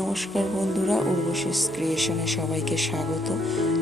নমস্কার বন্ধুরা, উর্বশীস ক্রিয়েশনে সবাইকে স্বাগত।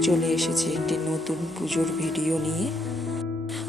চলে এসেছি একটি নতুন পুজোর ভিডিও নিয়ে।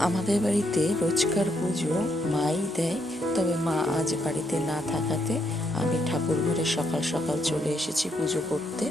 আমাদের বাড়িতে রোজকার পুজো মাই দেয়, তবে মা আজ বাড়িতে না থাকাতে আমি ঠাকুর ঘরে সকাল সকাল চলে এসেছি পুজো করতে।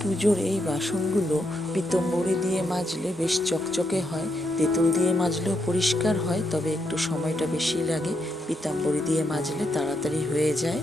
পুজোর এই বাসনগুলো পিতম্বরী দিয়ে মাজলে বেশ চকচকে হয়, তেঁতুল দিয়ে মাজলেও পরিষ্কার হয়, তবে একটু সময়টা বেশি লাগে, পিতাম্বরী দিয়ে মাজলে তাড়াতাড়ি হয়ে যায়।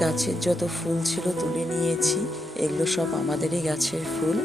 গাছের যত ফুল ছিল তুলে নিয়েছি, এগুলো সব আমাদেরই গাছের ফুল।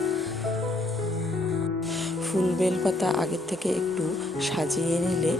ফুল বেলপাতা আগের থেকে একটু সাজিয়ে নিলে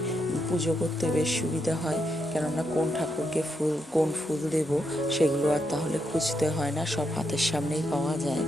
পুজো করতে বেশ সুবিধা হয়। কেননা কোন ঠাকুরকে ফুল, কোন ফুল দেব, সেগুলো আর তাহলে খুঁজতে হয় না, সব হাতের সামনেই পাওয়া যায়।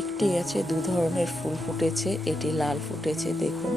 একটি গাছে দু ধরনের ফুল ফুটেছে, এটি লাল ফুটেছে, দেখুন।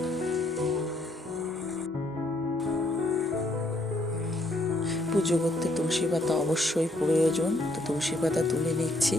পুজো করতে তুলসী পাতা অবশ্যই প্রয়োজন। তো তুলসী পাতা তুলে নিচ্ছি,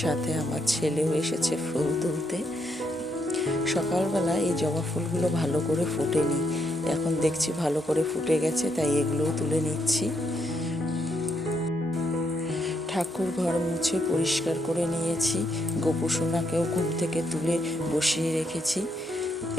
সাথে আমার ছেলেও এসেছে ফুল তুলতে। সকালবেলা এই জবা ফুলগুলো ভালো করে ফোটেনি। এখন দেখছি ভালো করে ফুটে গেছে, তাই এগুলোও তুলে নিচ্ছি। ঠাকুর ঘর মুছে পরিষ্কার করে নিয়েছি। গোপসোনাকেও ঘুম থেকে তুলে বসিয়ে রেখেছি।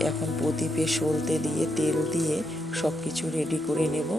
এখন প্রদীপে সলতে দিয়ে তেল দিয়ে সব কিছু রেডি করে নেব।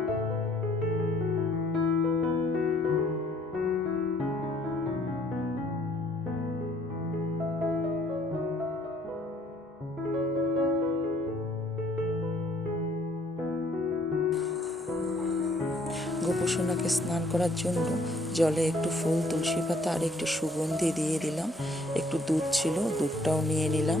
গোপুসোনাকে স্নান করার জন্য জলে একটু ফুল, তুলসী পাতা আর একটু সুগন্ধি দিয়ে দিলাম। একটু দুধ ছিল, দুধটাও নিয়ে নিলাম।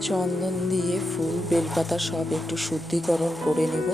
চন্দন দিয়ে ফুল, বেলপাতা সব একটু শুদ্ধিকরণ করে নেব।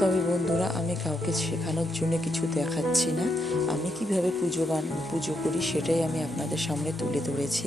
তবে বন্ধুরা, আমি কাউকে শেখানোর জন্য কিছু দেখাচ্ছি না। আমি কীভাবে পুজো বান, পুজো করি সেটাই আমি আপনাদের সামনে তুলে ধরেছি।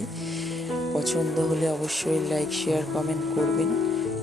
পছন্দ হলে অবশ্যই লাইক, শেয়ার, কমেন্ট করবেন।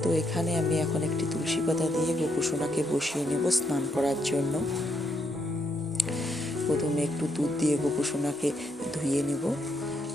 তো এখানে আমি এখন একটি তুলসী পাতা দিয়ে গোপুসোনাকে বসিয়ে নেব স্নান করার জন্য। প্রথমে একটু দুধ দিয়ে গোপুসোনাকে ধুয়ে নেব,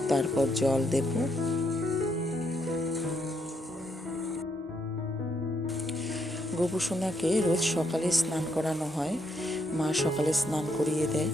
তারপর জল দেব। গোপুসোনাকে রোজ সকালে স্নান করানো হয়। মা সকালে স্নান করিয়ে দেয়।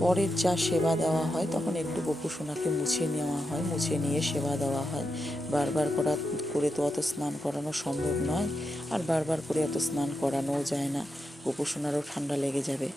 পরের যা সেবা দেওয়া হয়, তখন একটু গোপুসোনাকে মুছে নেওয়া হয়, মুছে নিয়ে সেবা দেওয়া হয়। বারবার করা, করে তো অত স্নান করানো সম্ভব নয়, আর বারবার করে অত স্নান করানোও যায় না। গোপুসোনারও ঠান্ডা লেগে যাবে।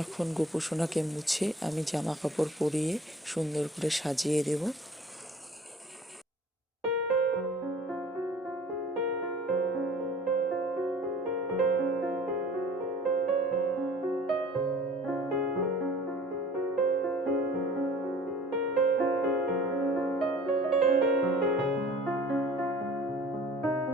এখন গোপুসোনাকে মুছে আমি জামা কাপড় পরিয়ে সুন্দর করে সাজিয়ে দেবো।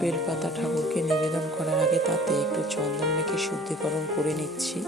বেলপাতা ঠাকুরকে নিবেদন করার আগে তাতে একটু চন্দন মেখে শুদ্ধিকরণ করে নিচ্ছি।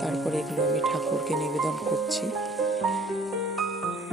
তারপরে এগুলো আমি ঠাকুরকে নিবেদন করছি।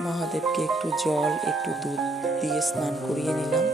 মহাদেবকে একটু জল, একটু দুধ দিয়ে স্নান করিয়ে নিলাম।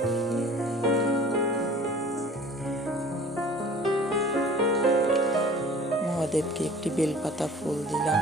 মহাদেবকে একটি বেলপাতা ফুল দিলাম।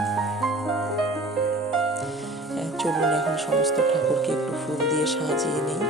চলুন এখন সমস্ত ঠাকুরকে একটু ফুল দিয়ে সাজিয়ে নিই।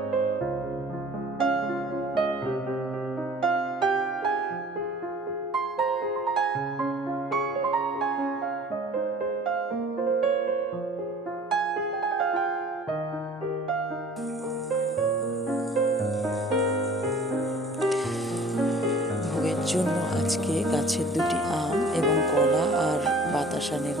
জন্য আজকে গাছের দুটি আম এবং কলা আর বাতাসা নেব।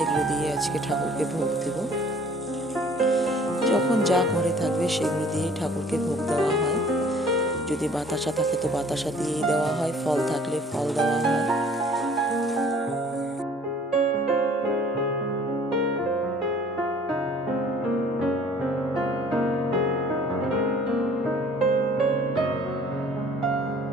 এগুলো দিয়ে আজকে ঠাকুরকে ভোগ দেব। যখন যা ঘরে থাকবে সেগুলো দিয়েই ঠাকুরকে ভোগ দেওয়া হয়। যদি বাতাসা থাকে তো বাতাসা দিয়েই দেওয়া হয়, ফল থাকলে ফল দেওয়া হয়।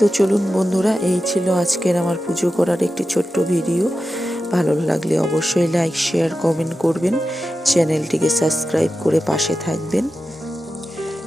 তো চলুন বন্ধুরা, এই ছিল আজকের আমার পুজো করার একটি ছোট্ট ভিডিও। ভালো লাগলে অবশ্যই লাইক শেয়ার কমেন্ট করবেন। চ্যানেলটিকে সাবস্ক্রাইব করে পাশে থাকবেন।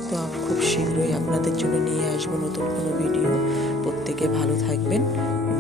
তো আমি খুব শীঘ্রই আপনাদের জন্য নিয়ে আসব নতুন কোনো ভিডিও। প্রত্যেকে ভালো থাকবেন।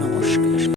নমস্কার।